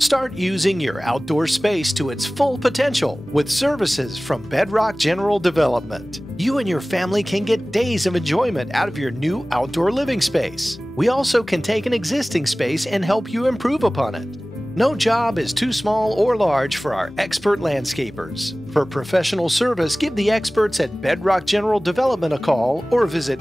Start using your outdoor space to its full potential with services from BedRoc General Development. You and your family can get days of enjoyment out of your new outdoor living space. We also can take an existing space and help you improve upon it. No job is too small or large for our expert landscapers. For professional service, give the experts at BedRoc General Development a call or visit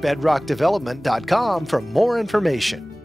bedrockdevelopment.com for more information.